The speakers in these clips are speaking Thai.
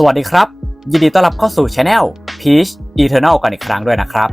สวัสดีครับ ยินดีต้อนรับเข้าสู่ช anel Peach Eternal กันอีกครั้งด้วยนะครับ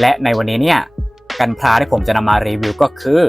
และในวันนี้เนี่ยกันพลาที่ผมจะนำมารีวิวก็คือ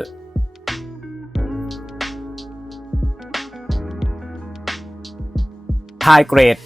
High Grade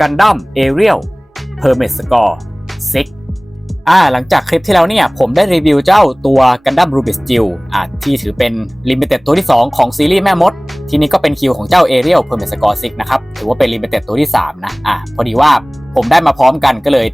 Gundam Aerial Permit Score 6อ่าหลังจากคลิปที่แล้วเนี่ย ผมได้รีวิวเจ้าตัว Gundam Rubis j i l อ่าที่ถือเป็น Limited ตัวที่ 2 ของซีรีส์แม่มด ทีนี้ก็เป็นคิวของเจ้า Aerial Permit Score 6นะครับถือว่าเป็น Limited ตัวที่ 3 นะอะพอดีว่าผมได้มาพร้อมกันก็เลย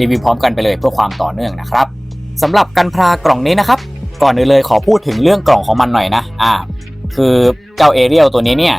รีวิวพร้อมกันไปเลยเพื่อความต่อเนื่องนะครับสำหรับกันพลากล่องนี้นะครับก่อนอื่นเลยขอพูดถึงเรื่องกล่องของมันหน่อยนะอ่าคือเจ้า Aerial ตัวนี้เนี่ย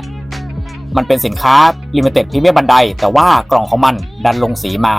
มันเป็นสินค้า Limited Premium บันได แต่ว่ากล่องของมันดันลงสีมา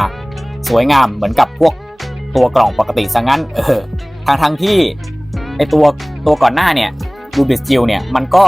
สวยงามเหมือนกับพวกตัวกล่องปกติซะงั้นเออทางทั้งที่ไอตัวตัวก่อนหน้าเนี่ยรูบิสจิลเนี่ยมันก็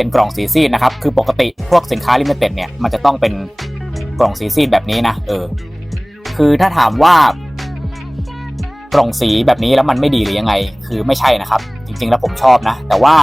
เป็นกล่องสีซีดนะครับ คือปกติพวกสินค้าลิมิเต็ดเนี่ยมันจะต้องเป็นกล่องสีซีดแบบนี้นะ เออ คือถ้าถามว่ากล่องสีแบบนี้แล้วมันไม่ดีหรือยังไง คือไม่ใช่นะครับ จริง ๆ แล้วผมชอบนะ แต่ว่า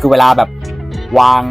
คือเวลาแบบวาง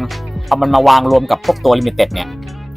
เอามันมาวางรวมกับพวกตัวลิมิเต็ดเนี่ย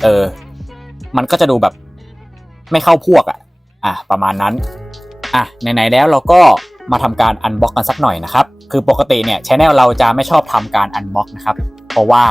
เออ มันก็จะดูแบบไม่เข้าพวกอะ่ะ อะประมาณนั้น อะไหนๆแล้วเราก็ มาทำการอันบ็อกกันสักหน่อยนะครับ คือปกติเนี่ยช anel เราจะไม่ชอบทำการอันบ็อกนะครับ เพราะว่า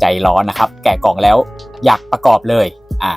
ใจร้อนนะครับ แกะกล่องแล้วอยากประกอบเลย อะ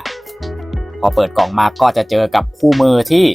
พอเปิดกล่องมาก็จะเจอกับคู่มือที่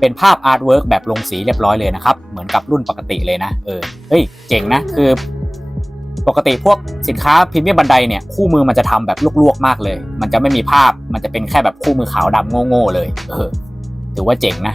เป็นภาพอาร์ตเวิร์กแบบลงสีเรียบร้อยเลยนะครับ เหมือนกับรุ่นปกติเลยนะ เออ เฮ้ย เจ๋งนะ คือ ปกติพวกสินค้าพรีเมียมบันไดเนี่ย คู่มือมันจะทำแบบลวกๆมากเลย มันจะไม่มีภาพ มันจะเป็นแค่แบบคู่มือขาวดำโง่ๆเลย เออ ถือว่าเจ๋งนะ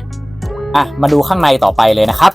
อะมาดูข้างในต่อไปเลยนะครับ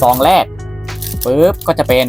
ซองแรกปุ๊บก็จะเป็น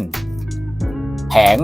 แผง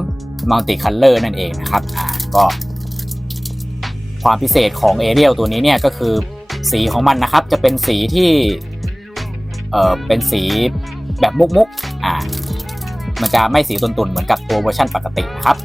มัลติคัลเลอร์นั่นเองนะครับอ่าก็ความพิเศษของเอเรียลตัวนี้เนี่ยก็คือสีของมันนะครับ จะเป็นสีที่เอ่อเป็นสีแบบมุกๆอ่ามันจะไม่สีตุนๆเหมือนกับตัวเวอร์ชันปกตินะครับ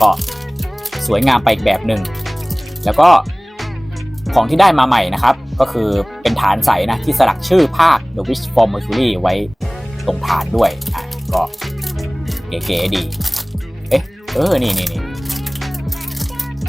ก็สวยงามไปอีกแบบหนึ่งแล้วก็ของที่ได้มาใหม่นะครับ ก็คือเป็นฐานใสนะที่สลักชื่อภาค The Wish for Mercury ไว้ตรงฐานด้วยอะก็เก๋ๆดี เอ๊ะเออ นี่นี่นี่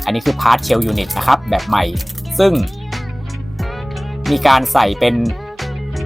อันนี้คือพาร์ทเชลยูนิตนะครับ แบบใหม่ ซึ่ง มีการใส่เป็น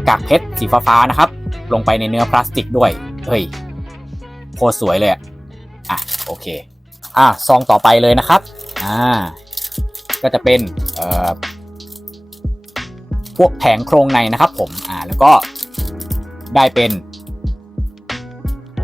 กากเพชรสีฟ้าๆนะครับ ลงไปในเนื้อพลาสติกด้วย เฮ้ยโคตรสวยเลยอะอะ โอเค อะ ซองต่อไปเลยนะครับ อ่า ก็จะเป็น เอ่อ พวกแผงโครงในนะครับผมอ่าแล้วก็ได้เป็น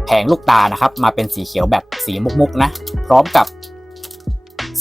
แผงลูกตานะครับ มาเป็นสีเขียวแบบสีมุกๆนะ พร้อมกับ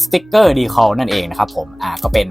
สติกเกอร์ดีคอลนั่นเองนะครับผมอ่าก็เป็น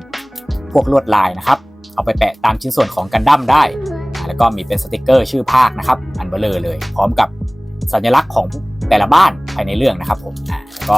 พวกลวดลายนะครับ เอาไปแปะตามชิ้นส่วนของกันดั้มได้อ่าแล้วก็มีเป็นสติกเกอร์ชื่อภาคนะครับ อันเบลเลอร์เลย พร้อมกับสัญลักษณ์ของแต่ละบ้านภายในเรื่องนะครับผมอ่าแล้วก็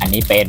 อันนี้เป็น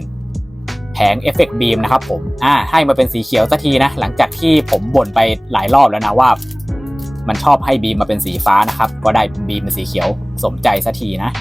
แผงเอฟเฟกต์บีมนะครับผมอ่าให้มาเป็นสีเขียวสักทีนะ หลังจากที่ผมบ่นไปหลายรอบแล้วนะว่า มันชอบให้บีมมาเป็นสีฟ้านะครับ ก็ได้เป็นบีมเป็นสีเขียวสมใจสักทีนะ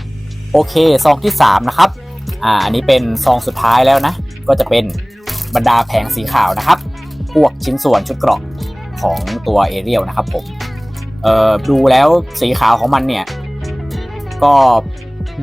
โอเคซองที่3นะครับอ่าอันนี้เป็นซองสุดท้ายแล้วนะ ก็จะเป็นบรรดาแผงสีขาวนะครับ พวกชิ้นส่วนชุดเกราะของตัวเอเรียลนะครับผมเอ่อดูแล้วสีขาวของมันเนี่ย ก็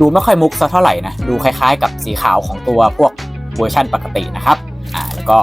ดูไม่ค่อยมุกสักเท่าไหร่นะ ดูคล้ายๆ กับสีขาวของตัวพวก เวอร์ชันปกตินะครับอ่าแล้วก็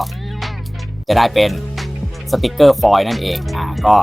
จะได้เป็นสติกเกอร์ฟอยล์นั่นเองอ่าก็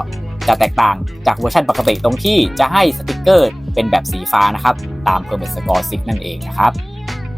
จะแตกต่างจากเวอร์ชันปกติตรงที่จะให้สติกเกอร์เป็นแบบสีฟ้านะครับ ตาม Permit Score 6นั่นเองนะครับ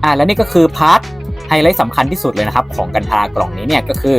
อ่าและนี่ก็คือพาร์ทไฮไลท์สำคัญที่สุดเลยนะครับ ของกันพารากล่องนี้เนี่ยก็คือ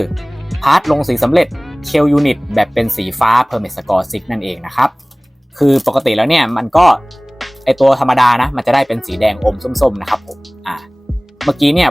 พาร์ทลงสีสำเร็จเชลยูนิตแบบเป็นสีฟ้า Permit Score 6นั่นเองนะครับ คือปกติแล้วเนี่ยมันก็ไอตัวธรรมดานะ มันจะได้เป็นสีแดงอมส้มๆนะครับผมอ่าเมื่อกี้เนี่ย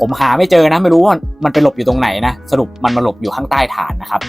ผมหาไม่เจอนะไม่รู้ว่ามันไปหลบอยู่ตรงไหนนะสรุปมันมาหลบอยู่ข้างใต้ฐานนะครับ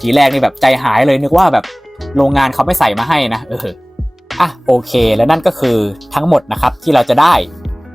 ทีแรกนี่แบบใจหายเลยนึกว่าแบบโรงงานเขาไม่ใส่มาให้นะเอออะโอเค และนั่นก็คือทั้งหมดนะครับที่เราจะได้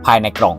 ภายในกล่อง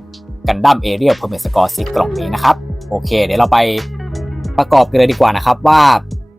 กันดั้มเอเรียลเพอร์เมสกอร์ซิกล่องนี้นะครับโอเค เดี๋ยวเราไปประกอบกันเลยดีกว่านะครับว่า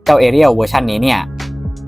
เจ้าเอเรียลเวอร์ชันนี้เนี่ย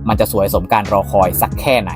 มันจะสวยสมการรอคอยสักแค่ไหน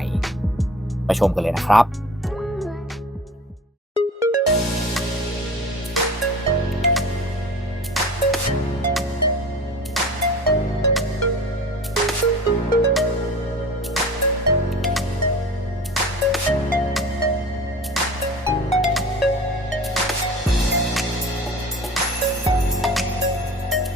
ไปชมกันเลยนะครับ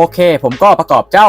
โอเค ผมก็ประกอบเจ้า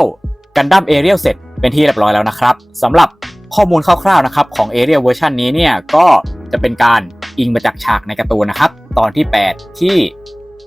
กันดั้มเอเรียลเสร็จเป็นที่เรียบร้อยแล้วนะครับสำหรับข้อมูลคร่าวๆนะครับของเอเรียลเวอร์ชันนี้เนี่ยก็จะเป็นการอิงมาจากฉากในการ์ตูนนะครับ ตอนที่ 8 ที่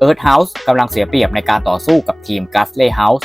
Earth House กำลังเสียเปรียบในการต่อสู้กับทีม g a s l e y House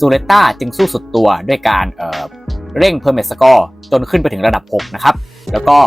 ซูเลต้าจึงสู้สุดตัวด้วยการเเร่ง p e r m e t Score จนขึ้นไปถึงระดับ 6 นะครับ แล้วก็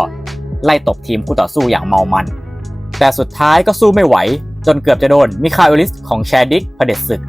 ไล่ตบทีมคู่ต่อสู้อย่างเมามัน แต่สุดท้ายก็สู้ไม่ไหว จนเกือบจะโดนมิคาเอลิสของแชดิกเผด็จศึก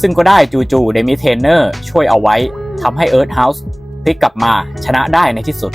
ซึ่งก็ได้จูจูเดมิเทเนอร์ช่วยเอาไว้ทำให้ Earth House พลิกกลับมาชนะได้ในที่สุด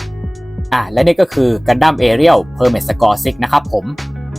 อะและนี่ก็คือกันดั้มเอเรียลเพอร์เมสกอร์ซิกนะครับผม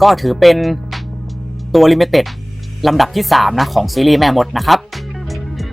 ก็ถือเป็นตัวลิมิเต็ดลำดับที่ 3 นะ ของซีรีส์แม่มดนะครับ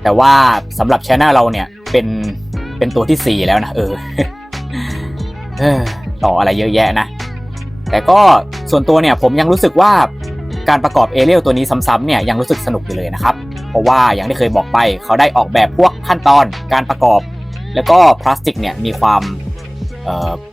แต่ว่าสำหรับช anel เราเนี่ยเป็นเป็นตัวที่ 4 แล้วนะ เออต่ออะไรเยอะแยะนะ แต่ก็ส่วนตัวเนี่ยผมยังรู้สึกว่าการประกอบเอเรียลตัวนี้ซ้ำๆเนี่ยยังรู้สึกสนุกอยู่เลยนะครับ เพราะว่าอย่างที่เคยบอกไป เขาได้ออกแบบพวกขั้นตอนการประกอบ แล้วก็พลาสติกเนี่ยมีความ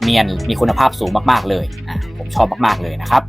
เนียนมีคุณภาพสูงมากๆเลยอะผมชอบมากๆเลยนะครับ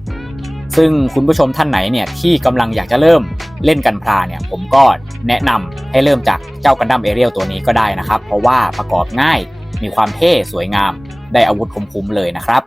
ซึ่งคุณผู้ชมท่านไหนเนี่ยที่กำลังอยากจะเริ่มเล่นกันพลาเนี่ยผมก็แนะนำให้เริ่มจากเจ้ากันดั้มเอเรียลตัวนี้ก็ได้นะครับ เพราะว่าประกอบง่ายมีความเท่สวยงาม ได้อาวุธคุ้มๆเลยนะครับ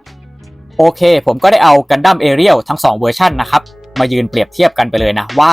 โอเค ผมก็ได้เอากันดั้มเอเรียลทั้ง 2 เวอร์ชันนะครับ มายืนเปรียบเทียบกันไปเลยนะว่า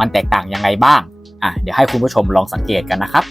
มันแตกต่างยังไงบ้าง อะเดี๋ยวให้คุณผู้ชมลองสังเกตกันนะครับ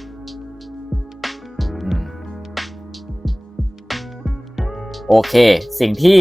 โอเค สิ่งที่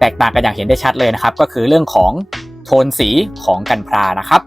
แตกต่างกันอย่างเห็นได้ชัดเลยนะครับ ก็คือเรื่องของโทนสีของกันพรานะครับ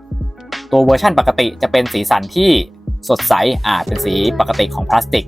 ตัวเวอร์ชันปกติจะเป็นสีสันที่สดใสอ่าเป็นสีปกติของพลาสติก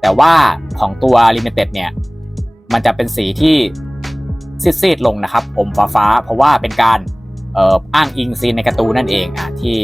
แต่ว่าของตัว Limited เนี่ย มันจะเป็นสีที่ซีดๆลงนะครับ อมฟ้าๆ เพราะว่าเป็นการ อ้างอิงซีนในการ์ตูนนั่นเองอะที่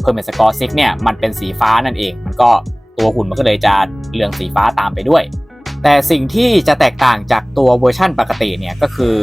เพิ่มเมสกอร์ซิกเนี่ยมันเป็นสีฟ้านั่นเอง มันก็ตัวหุ่นมันก็เลยจะเหลืองสีฟ้าตามไปด้วย แต่สิ่งที่จะแตกต่างจากตัวเวอร์ชั่นปกติเนี่ยก็คือ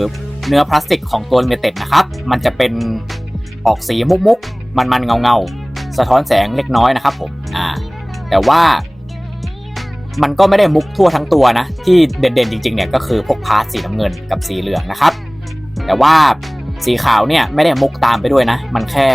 เนื้อพลาสติกของตัวลิมิเต็ดนะครับ มันจะเป็นออกสีมุกๆ มันๆ เงาๆ สะท้อนแสงเล็กน้อยนะครับผมอ่าแต่ว่ามันก็ไม่ได้มุกทั่วทั้งตัวนะ ที่เด่นๆ จริงๆเนี่ยก็คือพวกพาร์ทสีน้ำเงินกับสีเหลืองนะครับ แต่ว่า สีขาวเนี่ยไม่ได้มุกตามไปด้วยนะ มันแค่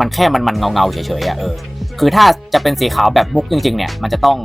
มันแค่มันๆเงาๆเฉยๆอะเออ คือถ้าจะเป็นสีขาวแบบมุกจริง ๆ เนี่ย มันจะต้อง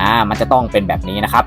อ่า มันจะต้องเป็นแบบนี้นะครับ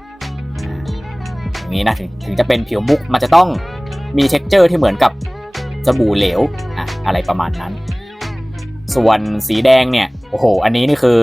อย่างนี้นะถึงถึงจะเป็นผิวมุก มันจะต้องมีเท็กเจอร์ที่เหมือนกับสบู่เหลวอะอะไรประมาณนั้น ส่วนสีแดงเนี่ย โอ้โห อันนี้นี่คือ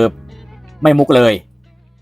ไม่มุกเลย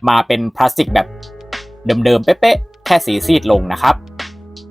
มาเป็นพลาสติกแบบเดิมๆเป๊ะๆแค่สีซีดลงนะครับ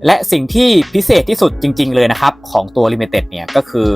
และสิ่งที่พิเศษที่สุดจริง ๆ เลยนะครับ ของตัว Limited เนี่ยก็คือ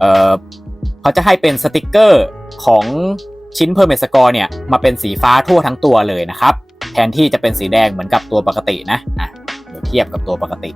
เออเขาจะให้เป็นสติกเกอร์ของชิ้นเพอร์เมสกอร์เนี่ยมาเป็นสีฟ้าทั่วทั้งตัวเลยนะครับ แทนที่จะเป็นสีแดงเหมือนกับตัวปกตินะอะเดี๋ยวเทียบกับตัวปกติ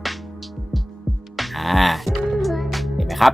อ่าเห็นไหมครับ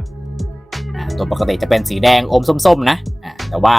ตัวปกติจะเป็นสีแดงอมส้มๆนะอ่าแต่ว่า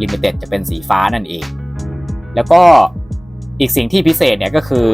ลิมิเต็ดจะเป็นสีฟ้านั่นเอง แล้วก็อีกสิ่งที่พิเศษเนี่ยก็คือ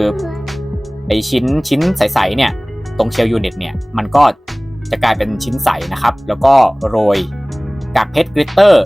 ไอชิ้นชิ้นใสๆเนี่ยตรงเชลยูนิตเนี่ยมันก็จะกลายเป็นชิ้นใสนะครับ แล้วก็โรยกากเพชรกริตเตอร์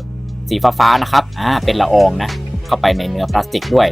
สีฟ้าๆนะครับอ่าเป็นละอองนะเข้าไปในเนื้อพลาสติกด้วย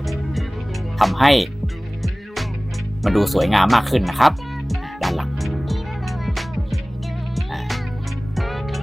ทำให้มันดูสวยงามมากขึ้นนะครับ ด้านหลัง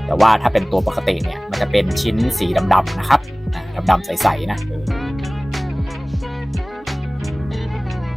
แต่ว่าถ้าเป็นตัวปกติเนี่ยมันจะเป็นชิ้นสีดำๆนะครับดำๆใสๆนะ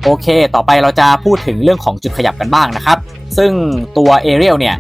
โอเค ต่อไปเราจะพูดถึงเรื่องของจุดขยับกันบ้างนะครับ ซึ่งตัวเอเรียลเนี่ย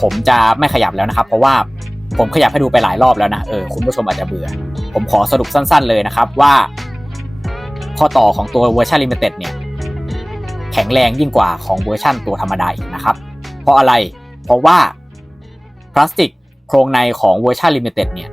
ผมจะไม่ขยับแล้วนะครับ เพราะว่าผมขยับให้ดูไปหลายรอบแล้วนะ เออคุณผู้ชมอาจจะเบื่อ ผมขอสรุปสั้นๆเลยนะครับว่า ข้อต่อของตัวเวอร์ชันลิมิเต็ดเนี่ยแข็งแรงยิ่งกว่าของเวอร์ชันตัวธรรมดาอีกนะครับ เพราะอะไร เพราะว่าพลาสติกโครงในของเวอร์ชันลิมิเต็ดเนี่ย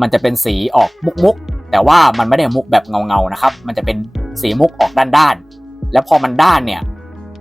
มันจะเป็นสีออกมุกๆแต่ว่ามันไม่ได้มุกแบบเงาๆนะครับ มันจะเป็น สีมุกออกด้านๆ แล้วพอมันด้านเนี่ย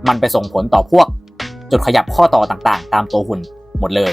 มันไปส่งผลต่อพวกจุดขยับข้อต่อต่างๆ ตามตัวหุ่นหมดเลย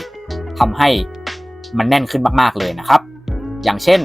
ทำให้มันแน่นขึ้นมากๆเลยนะครับ อย่างเช่น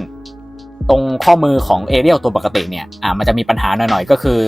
ตรงข้อมือของเอเรียลตัวปกติเนี่ยอ่ามันจะมีปัญหาหน่อยๆ ก็คือ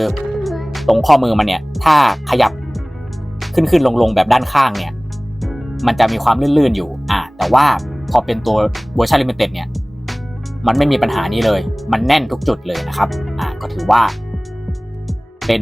ตรงข้อมือมันเนี่ย ถ้าขยับขึ้นขึ้นลงลงแบบด้านข้างเนี่ย มันจะมีความลื่นๆอยู่อ่าแต่ว่าพอเป็นตัวเวอร์ชันลิมิเต็ดเนี่ย มันไม่มีปัญหานี้เลย มันแน่นทุกจุดเลยนะครับอ่า ก็ถือว่า เป็น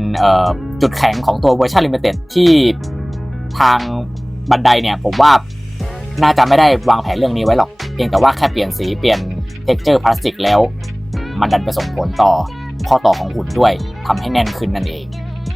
จุดแข็งของตัวเวอร์ชันลิมิเต็ดที่ทางบันไดเนี่ย ผมว่าน่าจะไม่ได้วางแผนเรื่องนี้ไว้หรอก เพียงแต่ว่าแค่เปลี่ยนสีเปลี่ยนเท็กเจอร์พลาสติกแล้ว มันดันไปส่งผลต่อข้อต่อของหุ่นด้วยทำให้แน่นขึ้นนั่นเอง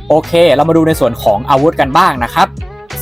โอเค เรามาดูในส่วนของอาวุธกันบ้างนะครับ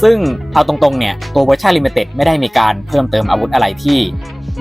ซึ่งเอาตรงๆเนี่ยตัวเวอร์ชันลิมิเต็ดไม่ได้มีการเพิ่มเติมอาวุธอะไรที่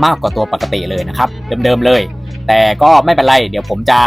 มากกว่าตัวปกติเลยนะครับ เดิมๆเลย แต่ก็ไม่เป็นไร เดี๋ยวผมจะ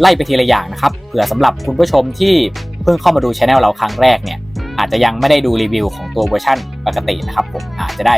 ไล่ไปทีละอย่างนะครับเผื่อสำหรับคุณผู้ชมที่เพิ่งเข้ามาดูช anel เราครั้งแรกเนี่ยอาจจะยังไม่ได้ดูรีวิวของตัวเวอร์ชันปกตินะครับผมอาจจะได้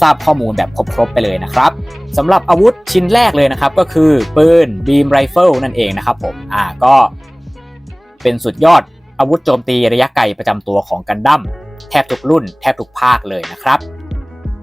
ทราบข้อมูลแบบครบๆไปเลยนะครับสำหรับอาวุธชิ้นแรกเลยนะครับก็คือปืนบีมไรเฟิลนั่นเองนะครับผมอ่าก็เป็นสุดยอดอาวุธโจมตีระยะไกลประจำตัวของกันดั้มแทบทุกรุ่นแทบทุกภาคเลยนะครับ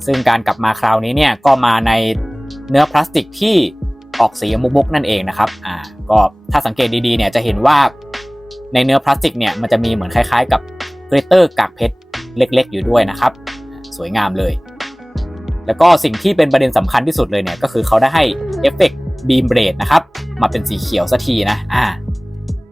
ซึ่งการกลับมาคราวนี้เนี่ยก็มาในเนื้อพลาสติกที่ ออกสีมุกๆนั่นเองนะครับอ่าก็ถ้าสังเกตดีๆเนี่ยจะเห็นว่าในเนื้อพลาสติกเนี่ยมันจะมีเหมือนคล้ายๆ กับกริตเตอร์กากเพชรเล็กๆ อยู่ด้วยนะครับ สวยงามเลย แล้วก็สิ่งที่เป็นประเด็นสำคัญที่สุดเลยเนี่ยก็คือเขาได้ให้เอฟเฟกต์บีมเบรดนะครับมาเป็นสีเขียวสักทีนะอ่า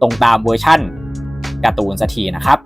ตรงตามเวอร์ชั่นการ์ตูนสักทีนะครับ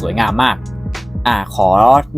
สวยงามมากอ่าขอ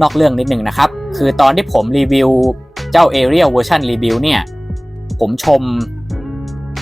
นอกเรื่องนิดนึงนะครับ คือตอนที่ผมรีวิวเจ้า a r i a l เวอร์ชันรีวิวเนี่ยผมชม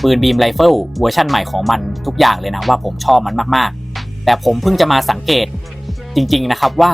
ปืนบีมไรเฟิลเวอร์ชันใหม่ของมันทุกอย่างเลยนะว่าผมชอบมันมากๆ แต่ผมเพิ่งจะมาสังเกตจริงๆนะครับว่า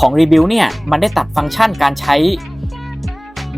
ของรีวิวเนี่ยมันได้ตัดฟังก์ชันการใช้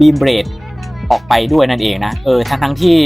บีมเบรดออกไปด้วยนั่นเองนะเออทั้งทั้งที่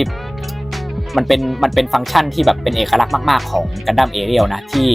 มันเป็นมันเป็นฟังก์ชันที่แบบเป็นเอกลักษณ์มากๆของกันดั้มเอเรียลนะที่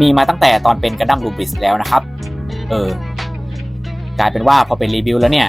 มีมาตั้งแต่ตอนเป็นกันดั้มรูบิสแล้วนะครับ เออกลายเป็นว่าพอเป็นรีวิวแล้วเนี่ย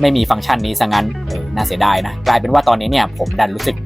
ไม่มีฟังก์ชันนี้ซะงั้นเออน่าเสียดายนะ กลายเป็นว่าตอนนี้เนี่ยผมดันรู้สึก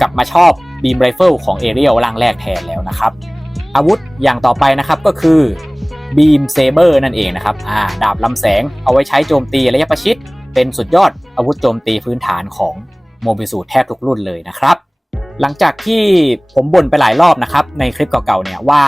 กลับมาชอบบีมไรเฟิลของเอเรียลร่างแรกแทนแล้วนะครับ อาวุธอย่างต่อไปนะครับก็คือบีมเซเบอร์นั่นเองนะครับอ่าดาบลำแสงเอาไว้ใช้โจมตีระยะประชิด เป็นสุดยอดอาวุธโจมตีพื้นฐานของโมบิสูแทบทุกรุ่นเลยนะครับ หลังจากที่ผมบ่นไปหลายรอบนะครับ ในคลิปเก่าๆเนี่ยว่า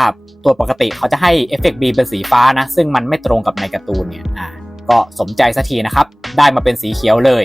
ตัวปกติเขาจะให้เอฟเฟกต์บีเป็นสีฟ้านะ ซึ่งมันไม่ตรงกับในการ์ตูนเนี่ยอ่า ก็สมใจสักทีนะครับ ได้มาเป็นสีเขียวเลย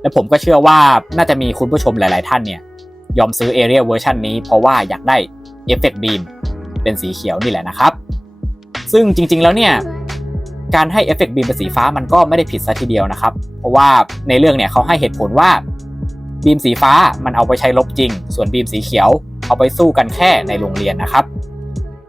และผมก็เชื่อว่าน่าจะมีคุณผู้ชมหลาย ๆ ท่านเนี่ย ยอมซื้อเอเรียเวอร์ชันนี้เพราะว่าอยากได้เอฟเฟกต์บีมเป็นสีเขียวนี่แหละนะครับ ซึ่งจริง ๆ แล้วเนี่ย การให้เอฟเฟกต์บีมเป็นสีฟ้ามันก็ไม่ได้ผิดซะทีเดียวนะครับ เพราะว่าในเรื่องเนี่ยเขาให้เหตุผลว่าบีมสีฟ้ามันเอาไปใช้ลบจริง ส่วนบีมสีเขียวเอาไปสู้กันแค่ในโรงเรียนนะครับ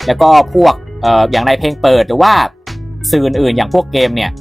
แล้วก็พวกอออย่างในเพลงเปิดหรือว่าสื่ออื่นๆอย่างพวกเกมเนี่ย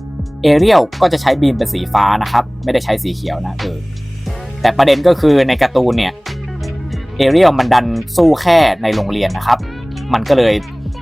เอเรียลก็จะใช้บีมเป็นสีฟ้านะครับ ไม่ได้ใช้สีเขียวนะเออแต่ประเด็นก็คือในการ์ตูนเนี่ยเอเรียลมันดันสู้แค่ในโรงเรียนนะครับ มันก็เลย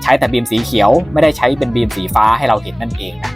ใช้แต่บีมสีเขียว ไม่ได้ใช้เป็นบีมสีฟ้าให้เราเห็นนั่นเองนะ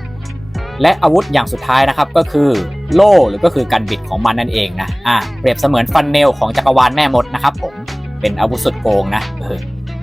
และอาวุธอย่างสุดท้ายนะครับก็คือโล่หรือก็คือกันบิดของมันนั่นเองนะอ่าเปรียบเสมือนฟันเนลของจักรวาลแม่มดนะครับผมเป็นอาวุธสุดโกงนะเออ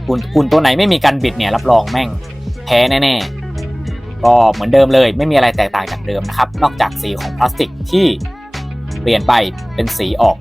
คุณคุณตัวไหนไม่มีกันบิดเนี่ยรับรองแม่งแพ้แน่ๆ ก็เหมือนเดิมเลยไม่มีอะไรแตกต่างจากเดิมนะครับ นอกจากสีของพลาสติกที่เปลี่ยนไปเป็นสีออก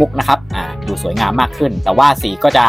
มุกๆนะครับอ่าดูสวยงามมากขึ้น แต่ว่าสีก็จะ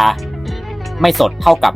ไม่สดเท่ากับ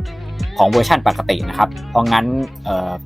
ของเวอร์ชันปกตินะครับ เพราะงั้น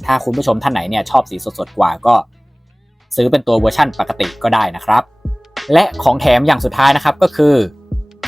ถ้าคุณผู้ชมท่านไหนเนี่ยชอบสีสดๆกว่าก็ซื้อเป็นตัวเวอร์ชันปกติก็ได้นะครับ และของแถมอย่างสุดท้ายนะครับก็คือ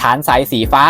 ฐานสายสีฟ้า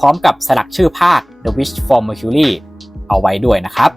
พร้อมกับสลักชื่อภาค The Wish for Mercury เอาไว้ด้วยนะครับ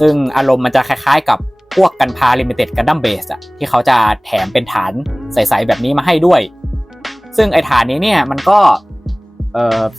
ซึ่งอารมณ์มันจะคล้ายๆ กับพวกกันพา Limited Gundam Base อะที่เขาจะแถมเป็นฐานใสๆแบบนี้มาให้ด้วย ซึ่งไอฐานนี้เนี่ยมันก็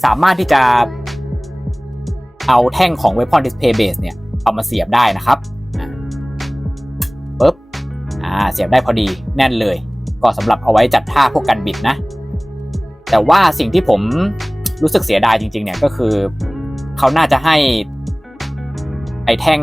สามารถที่จะเอาแท่งของ Weapon Display Base เนี่ยเอามาเสียบได้นะครับปึ๊บอ่าเสียบได้พอดีแน่นเลย ก็สำหรับเอาไว้จัดท่าพวกกันบิดนะ แต่ว่าสิ่งที่ผมรู้สึกเสียดายจริงๆเนี่ยก็คือ เขาน่าจะให้ อ้แท่ง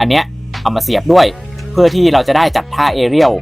อันเนี้ยเอามาเสียบด้วย เพื่อที่เราจะได้จัดท่าเอเรียล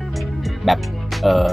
แบบเออ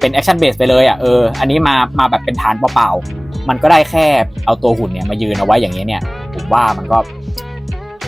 เป็นแอคชั่นเบสไปเลยอะเอออันนี้มามาแบบเป็นฐานเปล่าๆมันก็ได้แค่เอาตัวหุ่นเนี่ยมายืนเอาไว้อย่างนี้เนี่ยผมว่ามันก็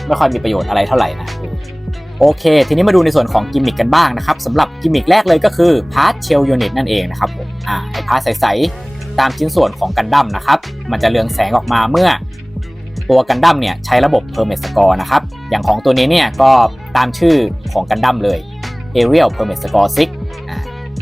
ไม่ค่อยมีประโยชน์อะไรเท่าไหร่นะโอเค ทีนี้มาดูในส่วนของกิมมิคกันบ้างนะครับสำหรับกิมมิคแรกเลยก็คือพาร์ทเชลยูนิตนั่นเองนะครับผมอ่าไอพาร์ทใสๆตามชิ้นส่วนของกันดั้มนะครับ มันจะเรืองแสงออกมาเมื่อ ตัวกันดั้มเนี่ยใช้ระบบ Permet Score นะครับ อย่างของตัวนี้เนี่ยก็ตามชื่อของกันดั้มเลย Aerial Permet Score 6อ่า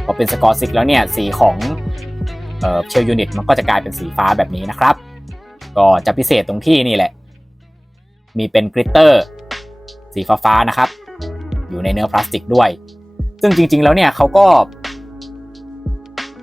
พอเป็น Score 6แล้วเนี่ยสีของเออเชลยูนิตมันก็จะกลายเป็นสีฟ้าแบบนี้นะครับ ก็จะพิเศษตรงที่นี่แหละ มีเป็นกริตเตอร์สีฟ้าๆนะครับ อยู่ในเนื้อพลาสติกด้วย ซึ่งจริง ๆ แล้วเนี่ยเขาก็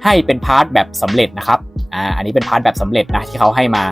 ให้เป็นพาร์ทแบบสำเร็จนะครับ อ่า อันนี้เป็นพาร์ทแบบสำเร็จนะที่เขาให้มา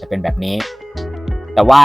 จะเป็นแบบนี้ แต่ว่า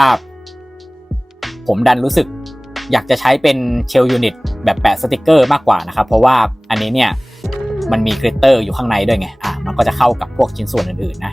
ผมดันรู้สึกอยากจะใช้เป็นเชลยูนิตแบบแปะสติกเกอร์มากกว่านะครับ เพราะว่าอันนี้เนี่ยมันมีกริตเตอร์อยู่ข้างในด้วยไง อ่ามันก็จะเข้ากับพวกชิ้นส่วนอื่นๆนะ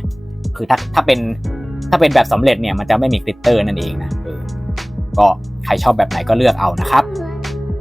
คือถ้าถ้าเป็นถ้าเป็นแบบสำเร็จเนี่ยมันจะไม่มีกริตเตอร์นั่นเองนะเออก็ใครชอบแบบไหนก็เลือกเอานะครับ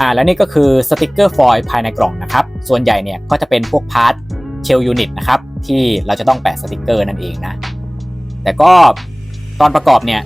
อ่า แล้วนี่ก็คือสติกเกอร์ฟอยล์ภายในกล่องนะครับ ส่วนใหญ่เนี่ยก็จะเป็นพวกพาร์ทเชลยูนิตนะครับ ที่เราจะต้องแปะสติกเกอร์นั่นเองนะ แต่ก็ตอนประกอบเนี่ย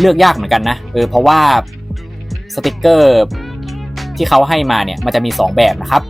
เลือกยากเหมือนกันนะเออเพราะว่าสติกเกอร์ที่เขาให้มาเนี่ยมันจะมี 2 แบบนะครับ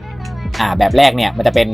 อ่าแบบแรกเนี่ยมันจะเป็น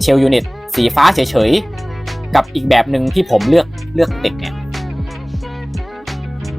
เชลยูนิตสีฟ้าเฉยๆ กับอีกแบบหนึ่งที่ผมเลือกเลือกติดเนี่ย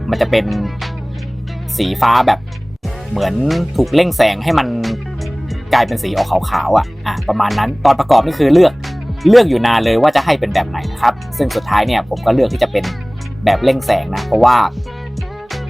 มันจะเป็นสีฟ้าแบบเหมือนถูกเร่งแสงให้มันกลายเป็นสีออกขาวๆอะอะประมาณนั้นตอนประกอบนี่คือเลือกเลือกอยู่นานเลยว่าจะให้เป็นแบบไหนนะครับ ซึ่งสุดท้ายเนี่ยผมก็เลือกที่จะเป็น แบบเร่งแสงนะ เพราะว่า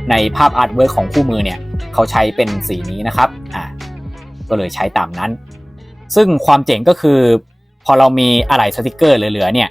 ในภาพอาร์ตเวิร์กของคู่มือเนี่ยเขาใช้เป็นสีนี้นะครับอ่าก็เลยใช้ตามนั้น ซึ่งความเจ๋งก็คือ พอเรามีอะไหล่สติกเกอร์เหลือๆเนี่ย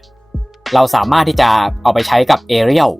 เราสามารถที่จะเอาไปใช้กับ Arial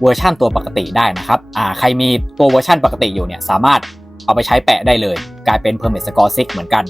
เวอร์ชันตัวปกติได้นะครับอ่าใครมีตัวเวอร์ชันปกติอยู่เนี่ยสามารถเอาไปใช้แปะได้เลย กลายเป็น Permit Score 6เหมือนกัน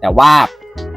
แต่ว่า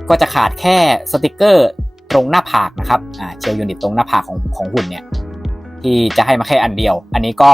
ก็จะขาดแค่สติกเกอร์ตรงหน้าผากนะครับอ่าเชลยูนิตตรงหน้าผากของของหุ่นเนี่ย ที่จะให้มาแค่อันเดียว อันนี้ก็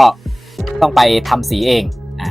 ต้องไปทำสีเองอ่า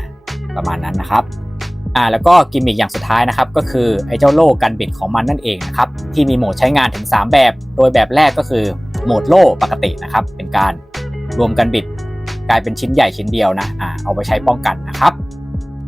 ประมาณนั้นนะครับอ่าแล้วก็กิมมิคอย่างสุดท้ายนะครับก็คือไอ้เจ้าโล่กันบิดของมันนั่นเองนะครับที่มีโหมดใช้งานถึง 3 แบบ โดยแบบแรกก็คือโหมดโล่ปกตินะครับเป็นการรวมกันบิดกลายเป็นชิ้นใหญ่ชิ้นเดียวนะอ่าเอาไปใช้ป้องกันนะครับ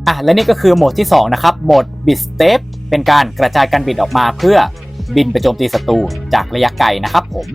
อะและนี่ก็คือโหมดที่2นะครับโหมดบิดสเตปเป็นการกระจายกันบิดออกมาเพื่อบินไปโจมตีศัตรูจากระยะไกลนะครับผม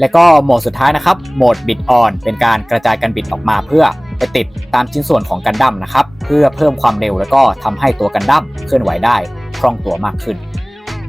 และก็โหมดสุดท้ายนะครับโหมดบิดออนเป็นการกระจายกันบิดออกมาเพื่อไปติดตามชิ้นส่วนของกันดั้มนะครับ เพื่อเพิ่มความเร็วแล้วก็ทำให้ตัวกันดั้มเคลื่อนไหวได้คล่องตัวมากขึ้น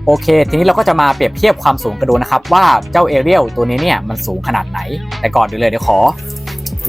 โอเค ทีนี้เราก็จะมาเปรียบเทียบความสูงกันดูนะครับ ว่าเจ้าเอเรียลตัวนี้เนี่ยมันสูงขนาดไหน แต่ก่อนอื่นเลยเดี๋ยวขอ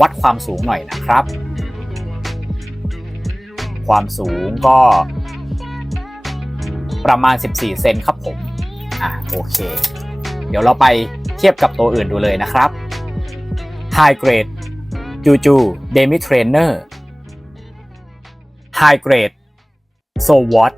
วัดความสูงหน่อยนะครับ ความสูงก็ ประมาณ 14 เซนครับผมอะโอเค เดี๋ยวเราไป เทียบกับตัวอื่นดูเลยนะครับ High Grade จูจู Demi Trainer High Grade So What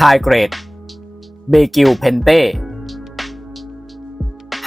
High Grade b e g i l Pente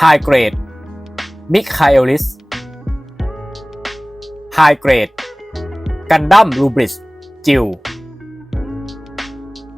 High Grade Michaelis High Grade Gundam Rubris Jill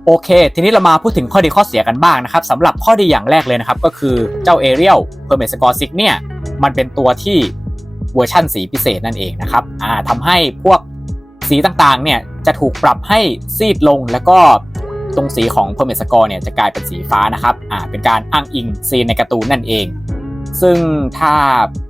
โอเค ทีนี้เรามาพูดถึงข้อดีข้อเสียกันบ้างนะครับสำหรับข้อดีอย่างแรกเลยนะครับ ก็คือเจ้า Ariel Permit Score 6เนี่ย มันเป็นตัวที่เวอร์ชั่นสีพิเศษนั่นเองนะครับอ่าทำให้พวกสีต่างๆ เนี่ยจะถูกปรับให้ซีดลงแล้วก็ตรงสีของ Permit Score เนี่ยจะกลายเป็นสีฟ้านะครับอ่าเป็นการอ้างอิงซีนในการ์ตูนนั่นเอง ซึ่งถ้า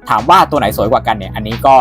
ถามว่าตัวไหนสวยกว่ากันเนี่ย อันนี้ก็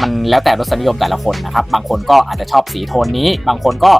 มันแล้วแต่รสนิยมแต่ละคนนะครับ บางคนก็อาจจะชอบสีโทนนี้ บางคนก็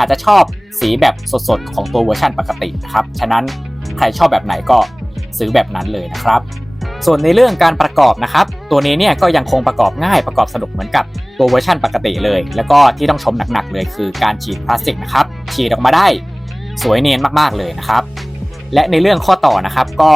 อาจจะชอบสีแบบสดๆ ของตัวเวอร์ชันปกตินะครับ ฉะนั้นใครชอบแบบไหนก็ซื้อแบบนั้นเลยนะครับ ส่วนในเรื่องการประกอบนะครับ ตัวนี้เนี่ยก็ยังคงประกอบง่ายประกอบสนุกเหมือนกับตัวเวอร์ชันปกติเลย แล้วก็ที่ต้องชมหนักๆเลยคือการฉีดพลาสติกนะครับฉีดออกมาได้สวยเนียนมากๆเลยนะครับ และในเรื่องข้อต่อนะครับก็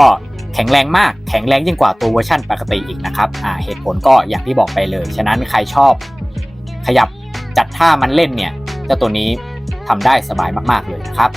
แข็งแรงมากแข็งแรงยิ่งกว่าตัวเวอร์ชันปกติอีกนะครับอ่าเหตุผลก็อย่างที่บอกไปเลย ฉะนั้นใครชอบขยับจัดท่ามันเล่นเนี่ยเจ้าตัวนี้ ทำได้สบายมากๆเลยนะครับ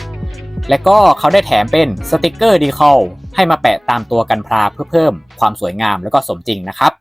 และก็เขาได้แถมเป็นสติกเกอร์ดีคอลให้มาแปะตามตัวกันพราเพื่อเพิ่มความสวยงามแล้วก็สมจริงนะครับ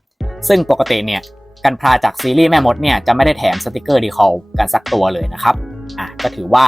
ซึ่งปกติเนี่ยกันพราจากซีรีส์แม่มดเนี่ยจะไม่ได้แถมสติกเกอร์ดีคอลกันสักตัวเลยนะครับอะก็ถือว่า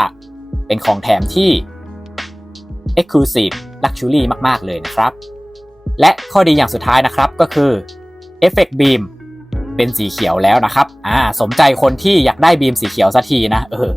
เป็นของแถมที่ Exclusive Luxury มาก ๆ เลยนะครับ และข้อดีอย่างสุดท้ายนะครับก็คือ Effect Beam เป็นสีเขียวแล้วนะครับ อ่า สมใจคนที่อยากได้บีมสีเขียวสักทีนะ เออ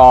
ก็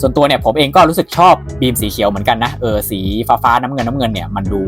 ส่วนตัวเนี่ยผมเองก็รู้สึกชอบบีมสีเขียวเหมือนกันนะเออสีฟ้าฟ้าๆน้ำเงินน้ำเงินเนี่ยมันดู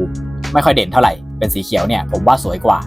ไม่ค่อยเด่นเท่าไหร่เป็นสีเขียวเนี่ยผมว่าสวยกว่า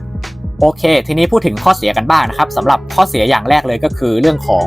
โอเค ทีนี้พูดถึงข้อเสียกันบ้างนะครับสำหรับข้อเสียอย่างแรกเลยก็คือเรื่องของ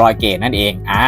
รอยเกตนั่นเองอ่า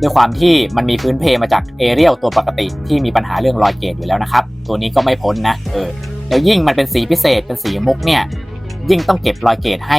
ด้วยความที่มันมีพื้นเพมาจากเอเรียลตัวปกติที่มีปัญหาเรื่องรอยเกตอยู่แล้วนะครับตัวนี้ก็ไม่พ้นนะเออแล้วยิ่งมันเป็นสีพิเศษเป็นสีมุกเนี่ยยิ่งต้องเก็บรอยเกรดให้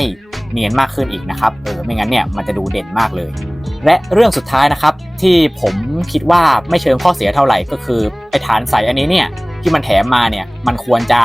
เนียนมากขึ้นอีกนะครับเออไม่งั้นเนี่ยมันจะดูเด่นมากเลย และเรื่องสุดท้ายนะครับ ที่ผมคิดว่าไม่เชิงข้อเสียเท่าไหร่ก็คือไอ้ฐานใสอันนี้เนี่ยที่มันแถมมาเนี่ยมันควรจะ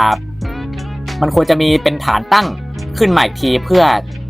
มันควรจะมีเป็นฐานตั้งขึ้นใหม่อีกทีเพื่อ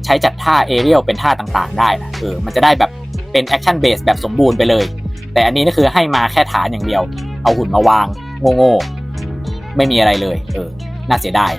ใช้จัดท่าเอเรียลเป็นท่าต่างๆ ได้นะเออมันจะได้แบบเป็นแอคชั่นเบสแบบสมบูรณ์ไปเลย แต่อันนี้นี่คือให้มาแค่ฐานอย่างเดียว เอาหุ่นมาวางโง่ๆไม่มีอะไรเลย เออ น่าเสียดาย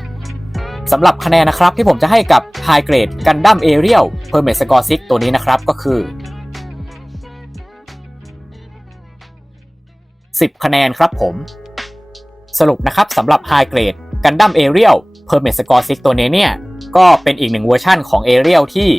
สำหรับคะแนนนะครับที่ผมจะให้กับ High Grade Gundam Aerial Permit Score 6ตัวนี้นะครับก็คือ 10 คะแนนครับผม สรุปนะครับสำหรับ High Grade Gundam Aerial Permit Score 6 ตัวนี้เนี่ย ก็เป็นอีกหนึ่งเวอร์ชั่นของ Aerial ที่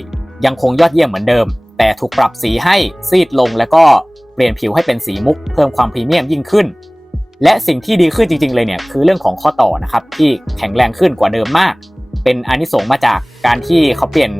ยังคงยอดเยี่ยมเหมือนเดิม แต่ถูกปรับสีให้ซีดลงแล้วก็เปลี่ยนผิวให้เป็นสีมุกเพิ่มความพรีเมียมยิ่งขึ้น และสิ่งที่ดีขึ้นจริง ๆ เลยเนี่ยคือเรื่องของข้อต่อนะครับที่แข็งแรงขึ้นกว่าเดิมมาก เป็นอนิสงส์มาจากการที่เขาเปลี่ยน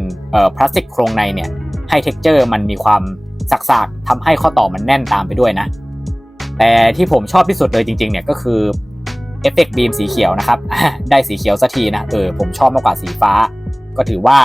พลาสติกโครงในเนี่ยให้เท็กเจอร์มันมีความสักๆทำให้ข้อต่อมันแน่นตามไปด้วยนะ แต่ที่ผมชอบที่สุดเลยจริงๆเนี่ยก็คือเอฟเฟกต์บีมสีเขียวนะครับ ได้สีเขียวสักทีนะเออผมชอบมากกว่าสีฟ้า ก็ถือว่า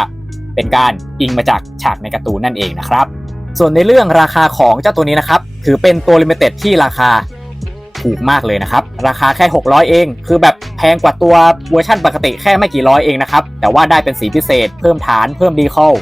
เป็นการอิงมาจากฉากในการ์ตูนนั่นเองนะครับ ส่วนในเรื่องราคาของเจ้าตัวนี้นะครับ ถือเป็นตัวลิมิเต็ดที่ราคาถูกมากเลยนะครับ ราคาแค่ 600 เอง คือแบบแพงกว่าตัวเวอร์ชั่นปกติแค่ไม่กี่ร้อยเองนะครับ แต่ว่าได้เป็นสีพิเศษ เพิ่มฐาน เพิ่มดีคอล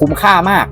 คุ้มค่ามาก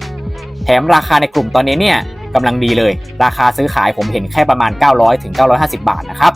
แถมราคาในกลุ่มตอนนี้เนี่ย กำลังดีเลย ราคาซื้อขายผมเห็นแค่ประมาณ 900ถึง950 บาทนะครับ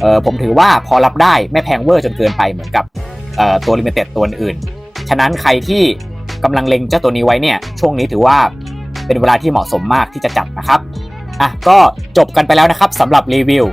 เออผมถือว่าพอรับได้ไม่แพงเวอร์จนเกินไปเหมือนกับเออตัวลิมิเต็ดตัวอื่น ฉะนั้นใครที่กำลังเล็งเจ้าตัวนี้ไว้เนี่ย ช่วงนี้ถือว่าเป็นเวลาที่เหมาะสมมากที่จะจัดนะครับอะก็จบกันไปแล้วนะครับสำหรับรีวิว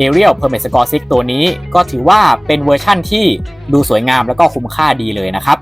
Ariel Permit Score 6ตัวนี้ก็ถือว่าเป็นเวอร์ชั่นที่ดูสวยงามแล้วก็คุ้มค่าดีเลยนะครับ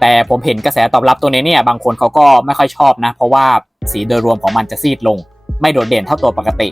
แต่ผมเห็นกระแสตอบรับตัวนี้เนี่ยบางคนเขาก็ไม่ค่อยชอบนะ เพราะว่า สีโดยรวมของมันจะซีดลง ไม่โดดเด่นเท่าตัวปกติ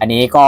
อันนี้ก็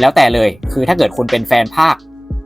แล้วแต่เลยคือถ้าเกิดคุณเป็นแฟนภาค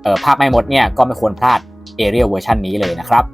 เอ่อภาคไม่หมดเนี่ยก็ไม่ควรพลาด Ariel เวอร์ชันนี้เลยนะครับ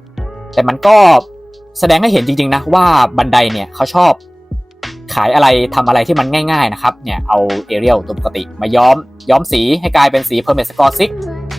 แต่มันก็แสดงให้เห็นจริง ๆ นะว่าบันไดเนี่ยเขาชอบขายอะไรทำอะไรที่มันง่าย ๆ นะครับ เนี่ยเอาเอเรียลตัวปกติ มาย้อมย้อมสีให้กลายเป็นสี Permit Score 6อ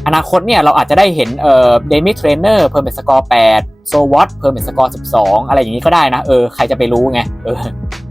อนาคตเนี่ยเราอาจจะได้เห็นเอ่อเดมิเทรนเนอร์ Permit Score 8 So What Permit Score 12อะไรอย่างนี้ก็ได้นะ เออ ใครจะไปรู้ไง เออ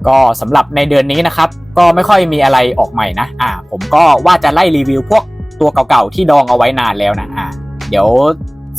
ก็สำหรับในเดือนนี้นะครับ ก็ไม่ค่อยมีอะไรออกใหม่นะ อ่า ผมก็ว่าจะไล่รีวิวพวกตัวเก่าๆ ที่ดองเอาไว้นานแล้วนะ อ่า เดี๋ยว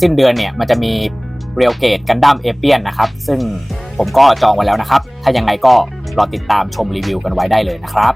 สิ้นเดือนเนี่ยมันจะมีเรียลเกตกันดั้มเอเปียนนะครับ ซึ่งผมก็จองไว้แล้วนะครับ ถ้ายังไงก็รอติดตามชมรีวิวกันไว้ได้เลยนะครับ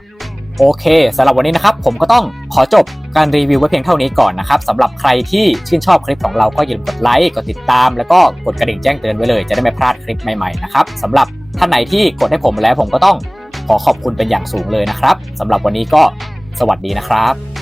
โอเคสำหรับวันนี้นะครับ ผมก็ต้องขอจบการรีวิวไว้เพียงเท่านี้ก่อนนะครับสำหรับใครที่ชื่นชอบคลิปของเราก็อย่าลืมกดไลค์กดติดตาม แล้วก็กดกระดิ่งแจ้งเตือนไว้เลย จะได้ไม่พลาดคลิปใหม่ๆนะครับสำหรับท่านไหนที่กดให้ผมแล้วผมก็ต้องขอขอบคุณเป็นอย่างสูงเลยนะครับสำหรับวันนี้ก็สวัสดีนะครับ